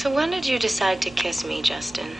So when did you decide to kiss me, Justin?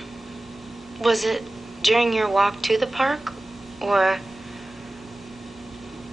Was it during your walk to the park? Or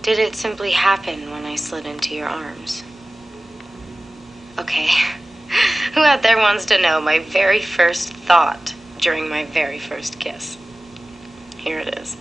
did it simply happen when I slid into your arms? Okay. Who out there wants to know my very first thought during my very first kiss? Here it is.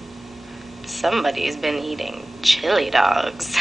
Somebody's been eating chili dogs.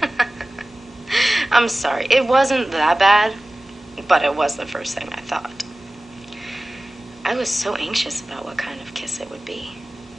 I'm sorry, it wasn't that bad, but it was the first thing I thought. I was so anxious about what kind of kiss it would be,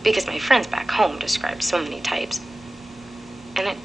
because my friends back home described so many types, and it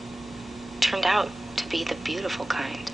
turned out to be the beautiful kind.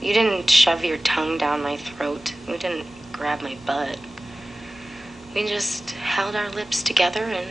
You didn't shove your tongue down my throat, you didn't grab my butt. We just held our lips together and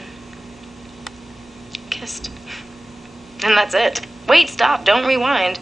kissed. And that's it. Wait, stop, don't rewind.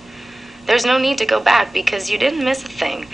There's no need to go back because you didn't miss a thing.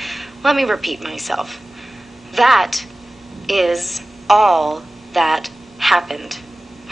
Let me repeat myself. That is all that happened.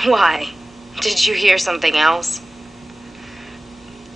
Why? Did you hear something else?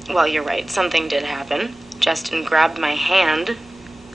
Well, you're right, something did happen. Justin grabbed my hand.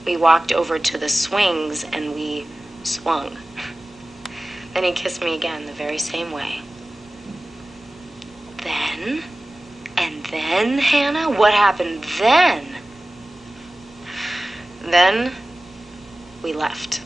We walked over to the swings and we swung. Then he kissed me again the very same way. Then, then, Hannah, what happened then? Then we left.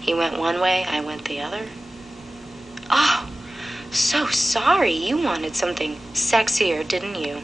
He went one way, I went the other. Oh, so sorry. You wanted something sexier, didn't you?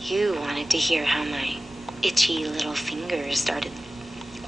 You wanted to hear how my itchy little fingers started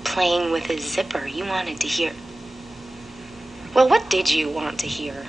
playing with his zipper. You wanted to hear. Well, what did you want to hear?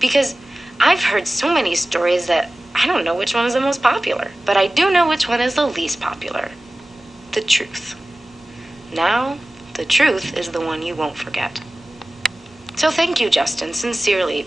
Because I've heard so many stories that I don't know which one is the most popular, but I do know which one is the least popular. The truth. Now, the truth is the one you won't forget. So thank you, Justin, sincerely.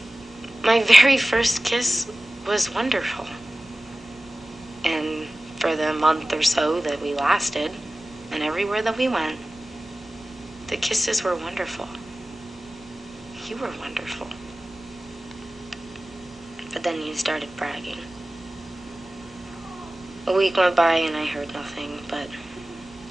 My very first kiss was wonderful. And for the month or so that we lasted, and everywhere that we went, the kisses were wonderful. You were wonderful. But then you started bragging. A week went by and I heard nothing, but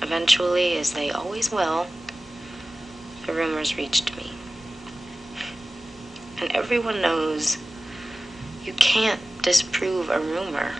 eventually, as they always will, the rumors reached me. And everyone knows you can't disprove a rumor.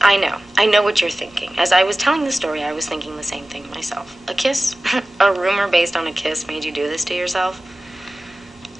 I know. I know what you're thinking. As I was telling the story, I was thinking the same thing myself. A kiss? a rumor based on a kiss made you do this to yourself?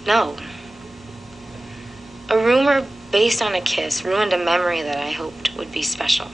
No. A rumor based on a kiss ruined a memory that I hoped would be special.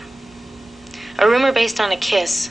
A rumor based on a kiss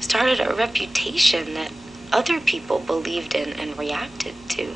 started a reputation that other people believed in and reacted to.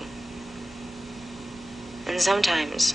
And sometimes,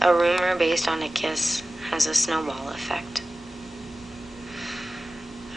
a rumor based on a kiss has a snowball effect.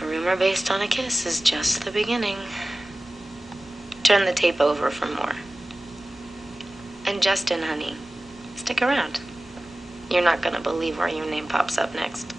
A rumor based on a kiss is just the beginning. Turn the tape over for more. And Justin, honey, stick around. You're not gonna believe where your name pops up next.